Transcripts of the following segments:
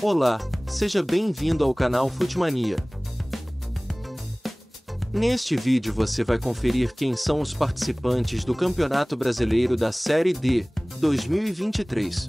Olá, seja bem-vindo ao canal Futmania. Neste vídeo você vai conferir quem são os participantes do Campeonato Brasileiro da Série D 2023.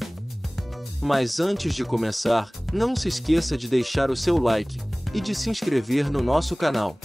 Mas antes de começar, não se esqueça de deixar o seu like e de se inscrever no nosso canal.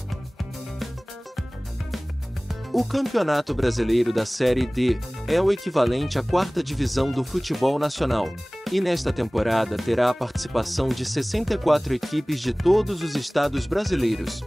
O Campeonato Brasileiro da Série D é o equivalente à quarta divisão do futebol nacional, e nesta temporada terá a participação de 64 equipes de todos os estados brasileiros.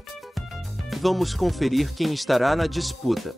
Vamos conferir quem estará na disputa.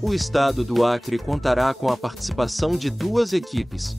O estado do Acre contará com a participação de duas equipes: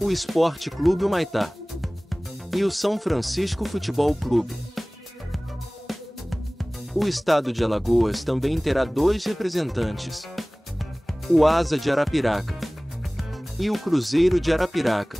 o Esporte Clube Humaitá e o São Francisco Futebol Clube. O estado de Alagoas também terá dois representantes: o Asa de Arapiraca e o Cruzeiro de Arapiraca.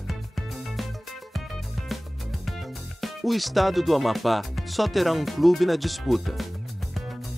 O estado do Amapá só terá um clube na disputa.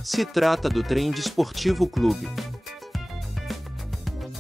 Se trata do Trem Desportivo Clube.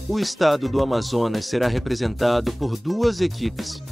O estado do Amazonas será representado por duas equipes: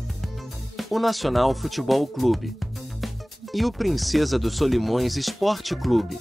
o Nacional Futebol Clube e o Princesa dos Solimões Esporte Clube.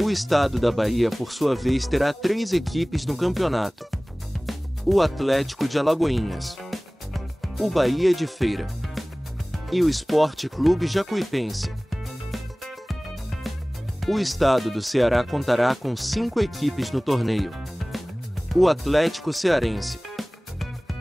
O estado da Bahia, por sua vez, terá três equipes no campeonato: o Atlético de Alagoinhas, o Bahia de Feira e o Esporte Clube Jacuipense. O estado do Ceará contará com cinco equipes no torneio: o Atlético Cearense,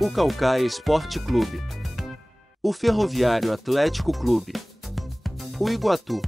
o Calcaia Esporte Clube, o Ferroviário Atlético Clube, o Iguatu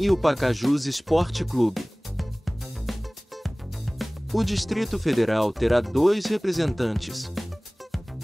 e o Pacajus Esporte Clube. O Distrito Federal terá dois representantes: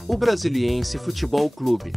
o Brasiliense Futebol Clube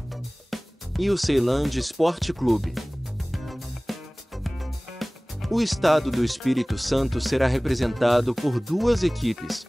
e o Ceilândia Esporte Clube. O estado do Espírito Santo será representado por duas equipes: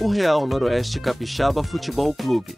o Real Noroeste Capixaba Futebol Clube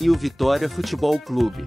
e o Vitória Futebol Clube.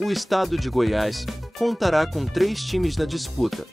O estado de Goiás contará com três times na disputa: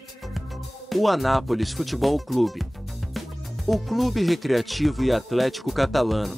o Anápolis Futebol Clube, o Clube Recreativo e Atlético Catalano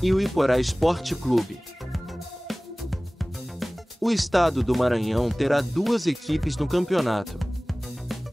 e o Iporá Esporte Clube. O estado do Maranhão terá duas equipes no campeonato: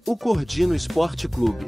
o Cordino Esporte Clube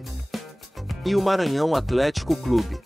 e o Maranhão Atlético Clube.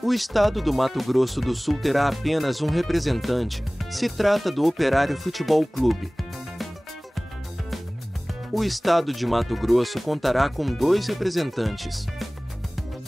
O estado do Mato Grosso do Sul terá apenas um representante, se trata do Operário Futebol Clube. O estado de Mato Grosso contará com dois representantes: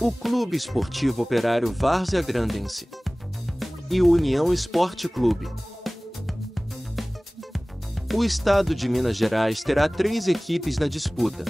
o Clube Esportivo Operário Várzea Grandense e o União Esporte Clube. O estado de Minas Gerais terá três equipes na disputa: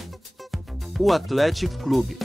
o Atlético Clube,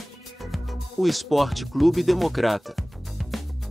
o Esporte Clube Democrata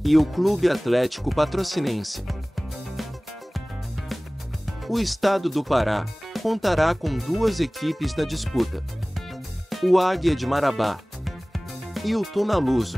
e o Clube Atlético Patrocinense. O estado do Pará contará com duas equipes na disputa: o Águia de Marabá e o Tunaluso.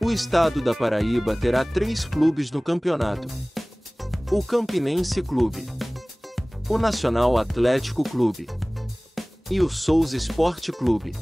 O estado da Paraíba terá três clubes no campeonato: o Campinense Clube, o Nacional Atlético Clube e o Souza Esporte Clube.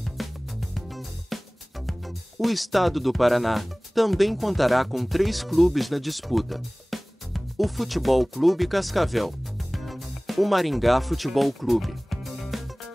O estado do Paraná também contará com três clubes na disputa: o Futebol Clube Cascavel, o Maringá Futebol Clube.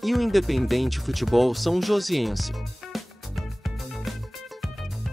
E o Independente Futebol São Josiense.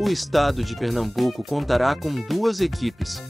O estado de Pernambuco contará com duas equipes: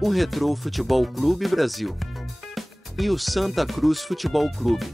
o Retro Futebol Clube Brasil. E o Santa Cruz Futebol Clube.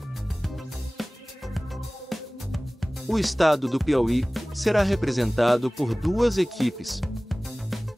O estado do Piauí será representado por duas equipes: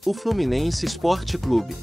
o Fluminense Esporte Clube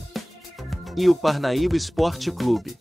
e o Parnaíba Esporte Clube.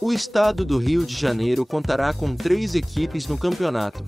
O estado do Rio de Janeiro contará com três equipes no campeonato: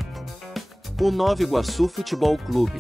o Nova Iguaçu Futebol Clube,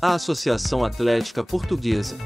a Associação Atlética Portuguesa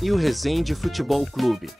e o Resende Futebol Clube.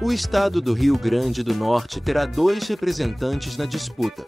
O estado do Rio Grande do Norte terá dois representantes na disputa: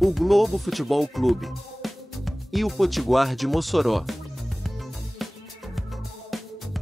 o Globo Futebol Clube e o Potiguar de Mossoró.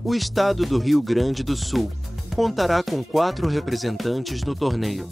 O estado do Rio Grande do Sul contará com quatro representantes no torneio.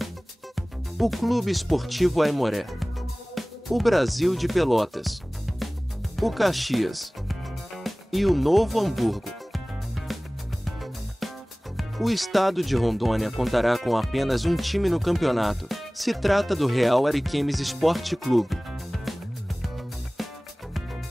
O Clube Esportivo Aimoré. O Brasil de Pelotas. O Caxias. E o Novo Hamburgo. O estado de Rondônia contará com apenas um time no campeonato. Se trata do Real Ariquemes Esporte Clube.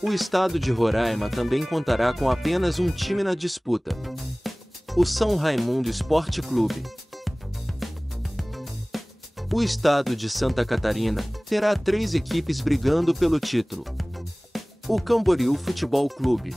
O estado de Roraima também contará com apenas um time na disputa. O São Raimundo Esporte Clube. O estado de Santa Catarina terá três equipes brigando pelo título: o Camboriú Futebol Clube,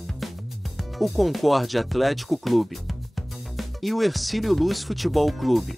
o Concorde Atlético Clube e o Ercílio Luz Futebol Clube.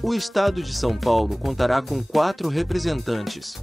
O estado de São Paulo contará com quatro representantes: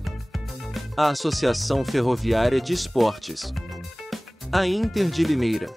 a Associação Ferroviária de Esportes, a Inter de Limeira,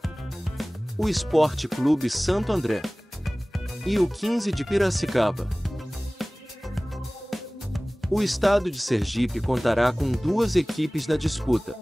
o Esporte Clube Santo André. E o 15 de Piracicaba. O estado de Sergipe contará com duas equipes na disputa: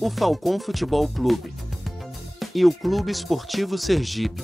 o Falcão Futebol Clube. E o Clube Esportivo Sergipe.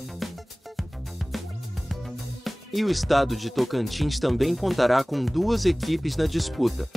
E o estado de Tocantins também contará com duas equipes na disputa: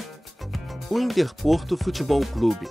o Interporto Futebol Clube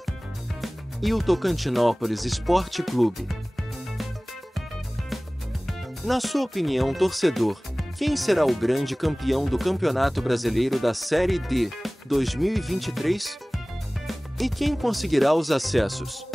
e o Tocantinópolis Esporte Clube. Na sua opinião, torcedor, quem será o grande campeão do Campeonato Brasileiro da Série D 2023? E quem conseguirá os acessos?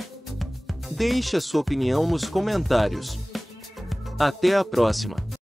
Deixe a sua opinião nos comentários. Até a próxima!